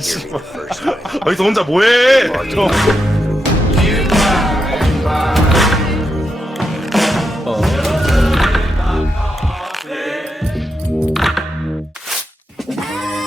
씨발. 여기서 혼자 뭐해?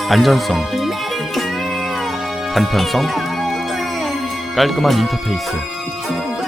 안전성, 간편성, 깔끔한 인터페이스.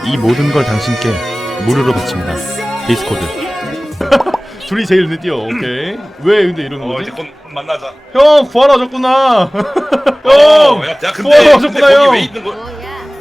이 모든 걸 당신께 무료로 바칩니다. 디스코드. 둘이 제일 눈에 띄어. 오케이. 왜 근데 이러는 어 거지? 이제 곧 만나자. 형 구하러졌구나. 어, 형. 야, 야 근데, 근데 구하러졌구나 거기 형. 왜 있는 거야?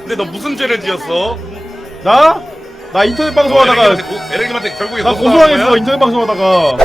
근데 너 무슨 죄를 지었어? 나? 나 인터넷 방송하다가 에릭님한테 결국에 나 고소당한 고소당했어 거야? 인터넷 방송하다가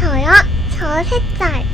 저요? 저 셋살.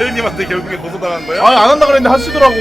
에릭님한테 결국에 고소당한 거야? 아니 안 한다 그랬는데 하시더라고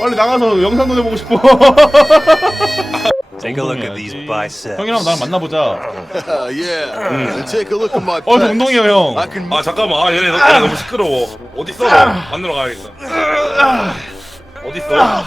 빨리 나가서 영상도 내보고 싶어 Take a look at these biceps. 형이랑 나랑 만나보자. Uh, yeah. And take a look at my 어 저 pecs. 운동이에요 형. I can 아 잠깐만. 아, 얘네, 너, 얘네 너무 시끄러워. 어디 있어? 너? 만나러 가야겠어 어디 있어?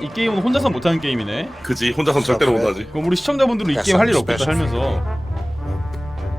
이 게임은 혼자서 못하는 게임이네. 그지. 혼자선 절대로 못하지. 그럼 우리 시청자분들은 이 게임 할 일 없겠다 살면서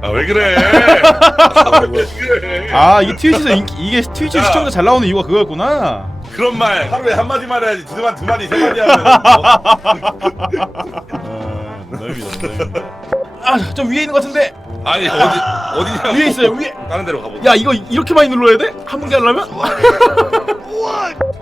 아 왜 그래? 아, 왜 그래? 아 이게 트위치에서 인기, 이게 트위치 야. 시청자 잘 나오는 이유가 그거였구나. 그런 말. 하루에 한 마디만 해야지. 두 마디 두 마디 세 마디 하면 뭐? 아 농담입니다 아좀 위에 있는 것 같은데? 아니 어디 어디냐? 위에 있어요 위에. 다른 데로 가보자. 야 이거 이렇게 많이 눌러야 돼? 한 번에 하려면?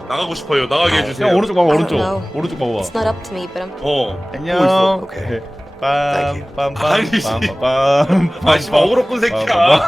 나가고 싶어요. 나가게 해주세요. 형 오른쪽 봐봐 오른쪽. 오른쪽 봐봐. It's not up to me, but I'm 어. 안녕. 오케이. Thank you. 아니, 씨. 빰빰빰빰빰빰빰 아 씨발 어그로꾼 새끼야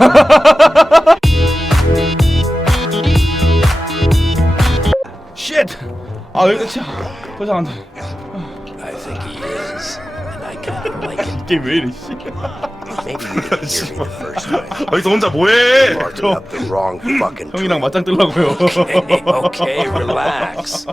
쉣! 아 여기 끝이야 더 이상 안돼 I think he is, and I kind of like it. 이게 왜 이래 씨 Maybe you didn't hear me the first time. 여기서 혼자 뭐해 Barking up the wrong fucking 형이랑 tree. 맞짱 뜨려고요 Okay, okay, relax.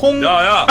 콩! 야야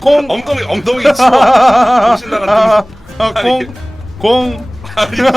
콩! 엉덩이 엉덩이 치워 정신 나간 아, 콩! 콩! 아니 이거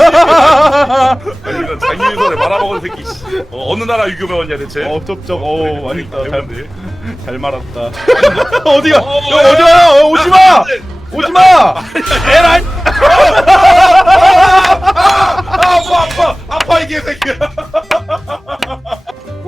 장유유선에 말아먹은 새끼 씨. 어, 어느 나라 유교 배웠냐 대체 어 쩝쩝 어 맛있다 잘, 배웠네. 잘 말았다 어디가? 어, 형 야, 어디가? 어, 오지마! 야, 오지 마! 에라이! 아 아파 아파 아파 이게 새끼야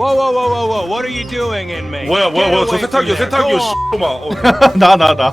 Whoa, whoa, whoa, whoa, whoa! What are you doing in me? 뭐야 뭐야 뭐야 저 from 세탁기요 there. 세탁기요 Go on. 씨로마 어. 나 나 나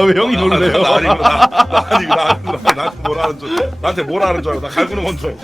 왜 형이 놀래요? 나 아니고 나, 나 아니고 나 아니고 나 나한테 뭐라 하는 줄 나한테 뭐라 하는 줄 알고 나 갈구는 건 줄 알고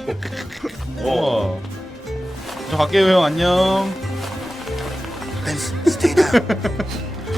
어 어. 저 갈게요 형 안녕.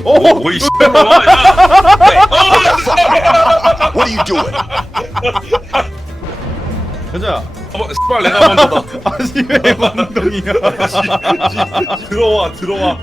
어? 뭐이 씨로마 야 What are you doing? 가자 어, 씨발 내가 먼저다 아니 왜 엉덩이야? 들어와 들어와.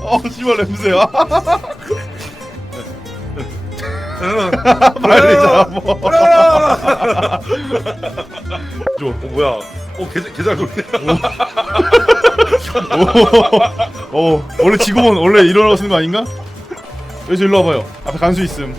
어 씨발 냄새야. 빨리 잡어. 줘어 뭐야. 어 계좌 계좌 돌리네 오, 오, 원래 직업은 원래 이러라고 쓰는 거 아닌가? 여기서 일로 와봐요. 앞에 간수 있음.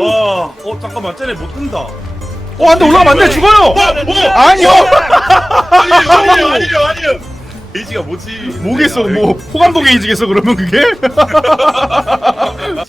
와 어 잠깐만 쟤네 못 뜬다 어, 안돼 올라가면 안돼 죽어요. 뭐 아니요. 아니요 아니요 아니요 아니요 게이지가 뭐지 뭐겠어, 뭐 호감도 게이지겠어 그러면 그게?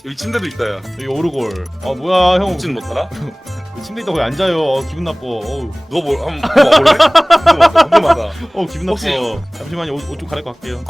여기 침대도 있다 야 여기 오르골. 아 뭐야 형. 진 못하나? 침대 있다 거기 앉아요. 어, 기분 나빠. 어우, 누가 뭘 한번 볼래? 궁금하다 궁금하다 어 기분 나빠. 혹시- 잠시만요. 옷 좀 갈아입고 갈게요.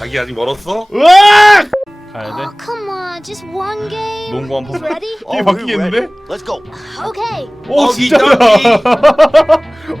자기 아직 멀었어? 으악! 가야 돼. Oh, come on, just one game. 농구 한 번. Ready? 이게 바뀌겠는데? Let's go. Okay. 오 어기 진짜야.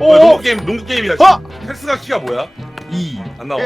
어, 오. 농구 게임 농구 게임이야 아! 헬스가 키가 뭐야? 이. 안 나와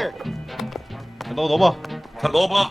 너 넣어봐. 자 넣어봐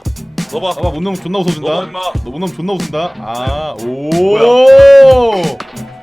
넣어봐 봐봐 못 넣으면 존나 웃어준다. 넣어봐 임마 너못 넣으면 존나 웃는다. 아, 오.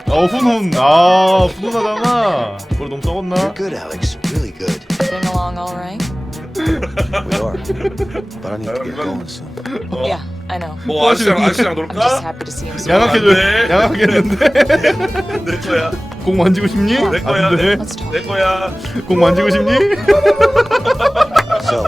어, 훈훈. 아, 훈훈하잖아. 머리 너무 썩었나? You're good, Alex. Really good. getting along all right. We are. But I need to get going soon. 어. Yeah, I know. 뭐 아저씨랑 아저씨랑 I'm just 놀까? happy to see him. so 양악해줘. 안 돼. 양악했는데? 내 거야 공 만지고 싶니? 내 거야, 안 돼. Let's talk. 내 거야 공 만지고 싶니? So,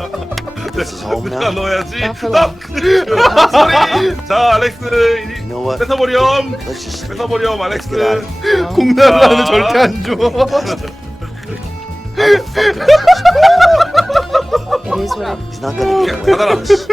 this is home 내가 now. 넣어야지 Not for 나 소리 자 알렉스 You know what? 뺏어버렴 Let's just. 뺏어버렴 알렉스. 공 날라는 절대 안 줘. It is what it He's not gonna get away 받아라. with this.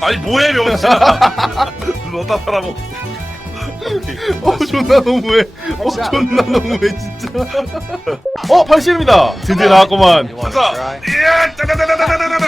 아니 뭐해 명치야. 너다 살아먹. 어 존나 너무해 어 존나 너무해 진짜 어 80입니다 드디어 나왔구만 가자. 이야, 따다다다다다다다.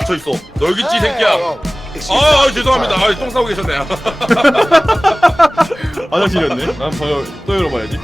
갇혀 있어. 너 여기 있지 이 새끼야. 아, 아, 죄송합니다. 아, 똥 싸고 계셨네요. 화장실이었네. 난 더, 또 열어봐야지.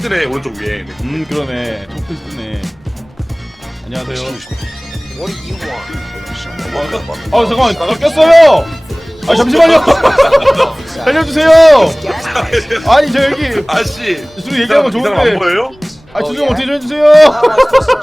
뜨네 오른쪽 위에. 음 그러네. 토크 뜨네. 안녕하세요. What do you want? 아 잠깐만 나 꼈어요! 아 잠시만요. 살려주세요. 아니 저 여기 아씨. 얘기하는 거이 사람 안 좋은데. 보여요? 아 주정 어떻게 좀 해주세요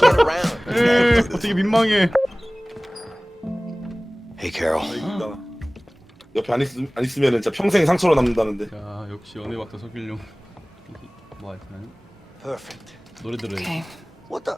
Get around. 에 어떻게 민망해 Hey, Carol. 옆에 안, 있, 안 있으면 진짜 평생 상처로 남는다는데. 자 역시 연애 박사 석일룡 뭐 하시나요? Perfect. 노래 들어요 Okay. What the?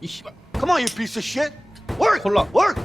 이 씨발 Come on, you piece of shit. Work. 콜라. Work.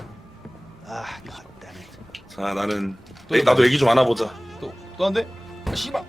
Ah, god damn it. 자 나는 또 애, 나도 얘기 좀 안아보자. 또또 한대 아 씨발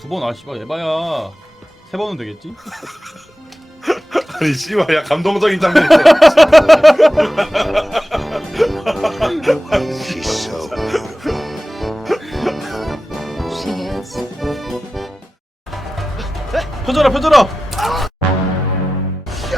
두번아 씨발 에바야 세 번은 되겠지? 아니 씨발 야 감동적인 장면. She's so beautiful. She is. 펴져라 펴져라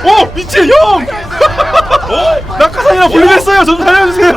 어 미친 형 어? 낙하산이랑 분리됐어요 좀 살려주세요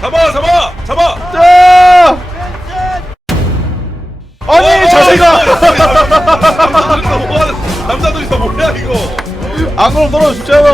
잡아 잡아 잡아. 자 아니 자세가 남자들이서 뭐야 이거. 안으로 떨어져 죽잖아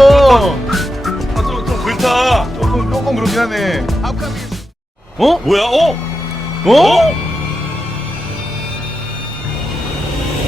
아좀 좀 그렇다. 조금 조금 그러긴 하네 어? 뭐야 어? 어?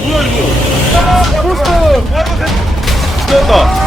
뭐야 이거? 프로스트 끝났다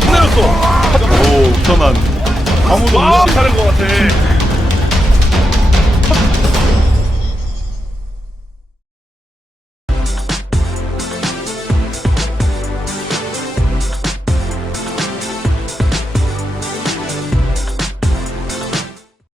끝내렸어. 오 전환 아무도 와 없이 다른 거 같아.